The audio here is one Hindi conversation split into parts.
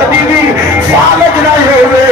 कभी भी सालक ना होवे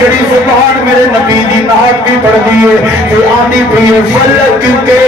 जड़ी ज़ुबान मेरे नबी दी नाक भी पढ़ दिए ते आनी प्रिय फलक के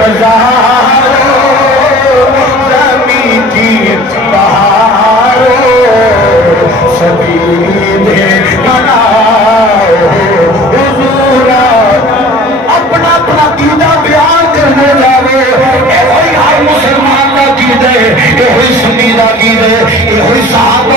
नजारो। नमी की सभी अपना अपना कीदा बयान मुसलमान का है का है साहब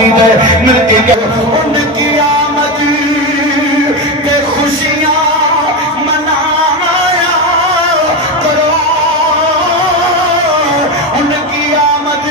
अहले बैत का गीत है मिलके क्या उनकी आमद के खुशियां मनाया करो उनकी आमद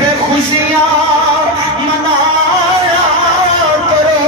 पे खुशियां मनाया करो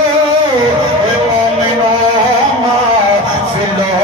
ए मोमिनों महफिलों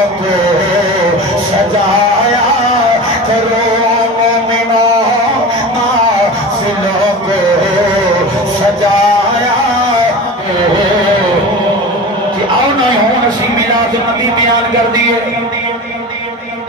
मिलाद बयान कर दिए।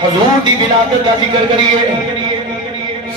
हजूर की विलादत का ज़िक्र करिए।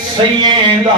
सैयदा